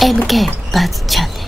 MK バズチャンネ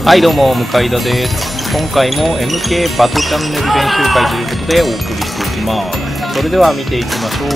ルはいどうも向井田です。今回も MK バトチャンネル練習会ということでお送りしていきます。それでは見ていきましょ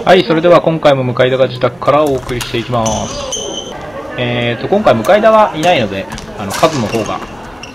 う。はいそれでは今回も向田が自宅からお送りしていきます。えーと今回向田はいないのであの数の方が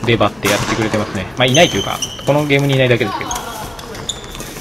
出張ってやってくれてますね。まあいないというかこのゲームにいないだけですけど。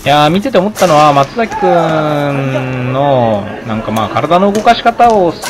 いやー見てて思ったのは松崎くんのなんかまあ体の動かし方を知っ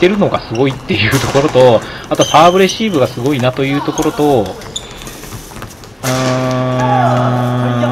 てるのがすごいっていうところとあとサーブレシーブがすごいなというところとうーん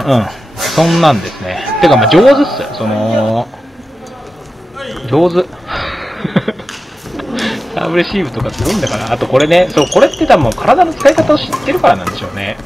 うん。そんなんですね。てかまあ上手っすよ。その上手。サーブレシーブとかすごいんだから。あとこれねそうこれって多分体の使い方を知ってるからなんでしょうね。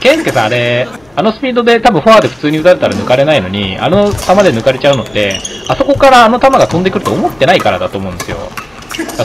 ケンスケさんあれ、あのスピードで多分フォアで普通に打たれたら抜かれないのに、あの球で抜かれちゃうのって、あそこからあの球が飛んでくると思ってないからだと思うんですよ。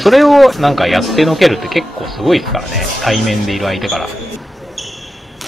それをなんかやってのけるって結構すごいですからね。対面でいる相手から。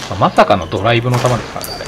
まあまさかのドライブの球ですからね、あれ。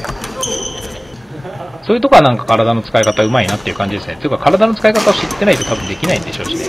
そういうとこはなんか体の使い方うまいなっていう感じですね。というか体の使い方を知ってないと多分できないんでしょうしね。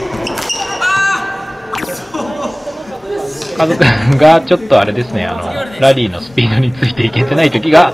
家族がちょっとあれですね、あの、ラリーのスピードについていけてない時が、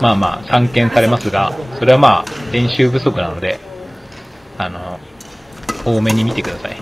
まあまあ散見されますが、それはまあ練習不足なので、あの、多めに見てください。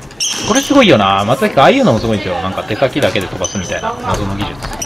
これすごいよな松崎君、ああいうのもすごいんですよ。なんか手先だけで飛ばすみたいな謎の技術。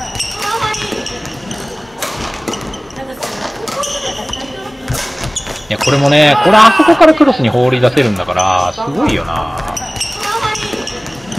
いや、これもね、これあそこからクロスに放り出せるんだから、すごいよな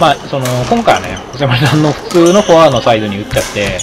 まあ、その、今回はね、細山さんの普通のフォアのサイドに打っちゃって、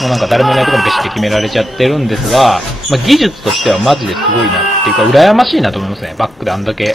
もうなんか誰もいないところにベシって決められちゃってるんですが、まあ、技術としてはマジですごいなっていうか、羨ましいなと思いますね。バックであんだけ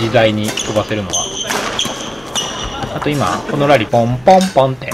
自在に飛ばせるのは。あと今、このラリーポンポンポンって。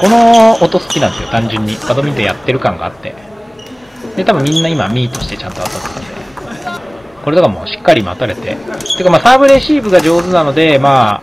この音好きなんですよ、単純に。バドミントンやってる感があって。で、多分みんな今ミートしてちゃんと当たってたんで。これとかもしっかり待たれて。てかまあサーブレシーブが上手なので、まあ、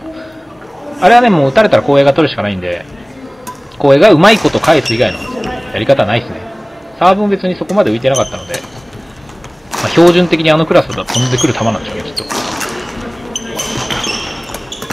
あれはね、もう打たれたら光栄が取るしかないんで、光栄がうまいこと返す以外のやり方はないですね。サーブも別にそこまで浮いてなかったので、まあ、標準的にあのクラスだと飛んでくる球なんでしょうね、きっと。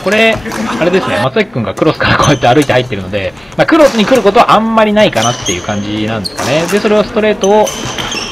これ、あれですね、松崎くんがクロスから こうやって歩いて入ってるので、まあ、クロスに来ることはあんまりないかなっていう感じなんですかね。で、それをストレートを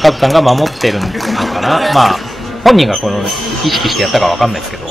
カズさんが守ってるのかな。まあ、本人がこの意識してやったかわかんないですけど、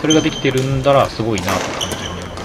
それができてるんだらすごいなと単純に思いま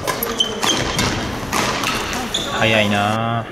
す。速いな。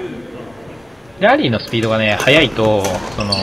ラリーのスピードがね、速いと、その、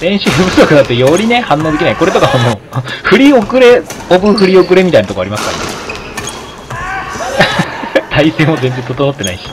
練習不足だとよりね、反応できない。これとかもう、振り遅れ、オブ振り遅れみたいなとこありますからね。体勢も全然整ってないし。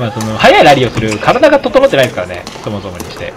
まあその、速いラリーをする体が整ってないですからね、そもそもにして。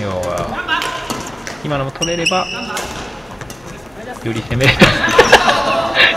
要は、今のも取れれば、より攻めれた。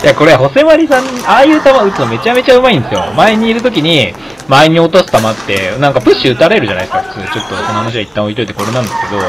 いや、これ、ホセマリさん、ああいう球打つのめちゃめちゃうまいんですよ。前にいるときに、前に落とす球って、なんかプッシュ打たれるじゃないですか、普通。ちょっと、その話は一旦置いといてこれなんですけど、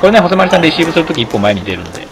これね、ホセマリさんレシーブするとき一歩前に出るんで、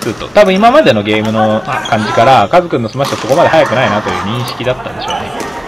ずっと。多分今までのゲームの感じから、カズくんのスマッシュはそこまで速くないなという認識だったんでしょうね。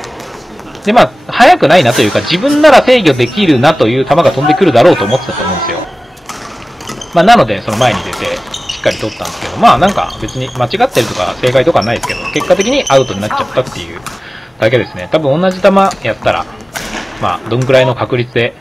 で、まあ、速くないなというか、自分なら制御できるなという球が飛んでくるだろうと思ってたと思うんですよ。まあ、なので、その前に出て、しっかり取ったんですけど、まあ、なんか別に間違ってるとか正解とかはないですけど、結果的にアウトになっちゃったっていうだけですね。多分同じ球やったら、まあ、どんくらいの確率で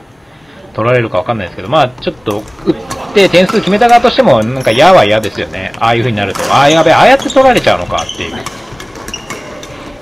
取られるかわかんないですけど、まあ、ちょっと、打って点数決めた側としても、なんか嫌は嫌ですよね。ああいう風になると、ああ、やべえ、ああやって取られちゃうのかっていう。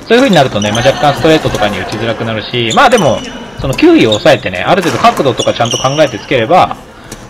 そういう風になるとね、まあ、若干ストレートとかに打ちづらくなるし、まあでも、その球威を抑えてね、ある程度角度とかちゃんと考えてつければ、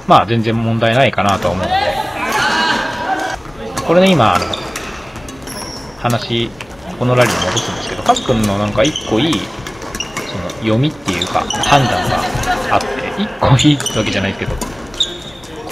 まあ全然問題ないかなとは思うので。これね、今、あの、話、このラリーに戻すんですけど、カズくんのなんか一個いい、その読みっていうか、判断があって、一個いいわけじゃないですけど、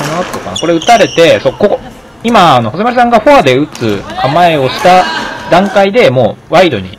の後かな、これ打たれて、そう、ここ、今、あの、細丸さんがフォアで打つ構えをした段階でもうワイドに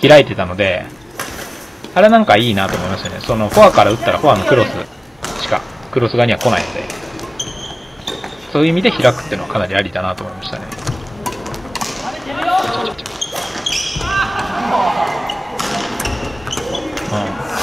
開いてたので、あれなんかいいなと思いましたね。そのフォアから打ったらフォアのクロスしかクロス側には来ないので、そういう意味で開くっていうのはかなりありだなと思いましたね。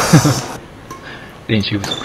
練習不足。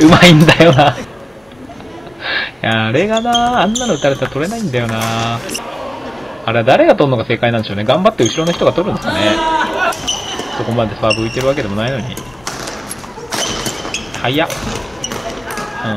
うまいんだよな。いや、あれがな、あんなの打たれたら取れないんだよな。あれは誰が取るのが正解なんでしょうね。頑張って後ろの人が取るんですかね。そこまでサーブ浮いてるわけでもないのに。早っ。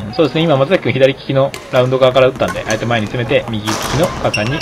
うん、そうですね。今、松崎君左利きのラウンド側から打ったんで、あえて前に攻めて、右利きの母さんに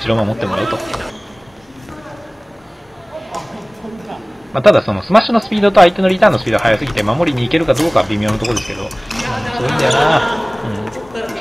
後ろ守ってもらうと。まあ、ただそのスマッシュのスピードと相手のリターンのスピードが速すぎて守りに行けるかどうかは微妙なところですけど、うん、そういうんだよな、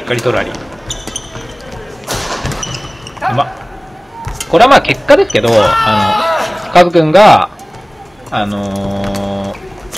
っかりとラリまこれはまあ結果ですけどあのカズくんがあのー、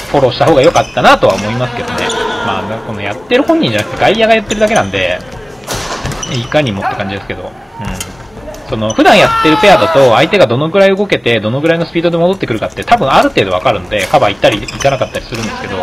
フォローした方が良かったなとは思いますけどね。まあこのやってる本人じゃなくて外野がやってるだけなんでいかにもって感じですけど。うん。その普段やってるペアだと相手がどのくらい動けてどのくらいのスピードで戻ってくるかって多分ある程度わかるんでカバー行ったり行かなかったりするんですけど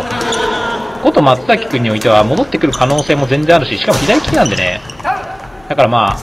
こと松崎君においては戻ってくる可能性も全然あるししかも左利きなんでね。だからまあ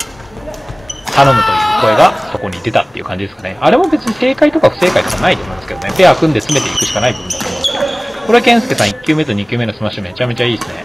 頼むという声がそこに出たっていう感じですかね。あれも別に正解とか不正解とかないと思うんですけどね。ペア組んで詰めていくしかない部分だと思うんですけど。これは健介さん1球目と2球目のスマッシュめちゃめちゃいいですね。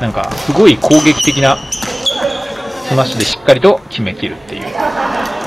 なんかすごい攻撃的なスマッシュでしっかりと決めきるっていう。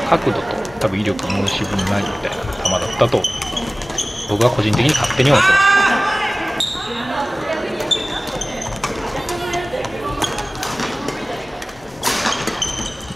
角度と多分威力申し分ないみたいな球だったと僕は個人的に勝手に思ってます。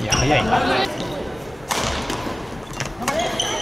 いや早いな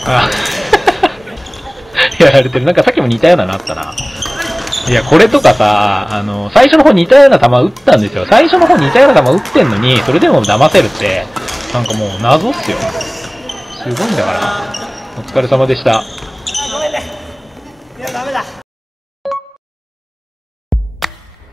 あ やられてるなんかさっきも似たようなのあったないや、これとかさ、あの、最初の方似たような球打ったんですよ。最初の方似たような球打ってんのに、それでも騙せるって、なんかもう謎っすよ。すごいんだから。お疲れ様でした。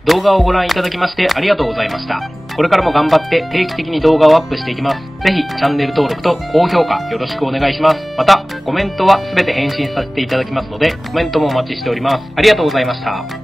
動画をご覧いただきましてありがとうございました。これからも頑張って定期的に動画をアップしていきます。ぜひチャンネル登録と高評価よろしくお願いします。また、コメントは全て返信させていただきますので、コメントもお待ちしております。ありがとうございました。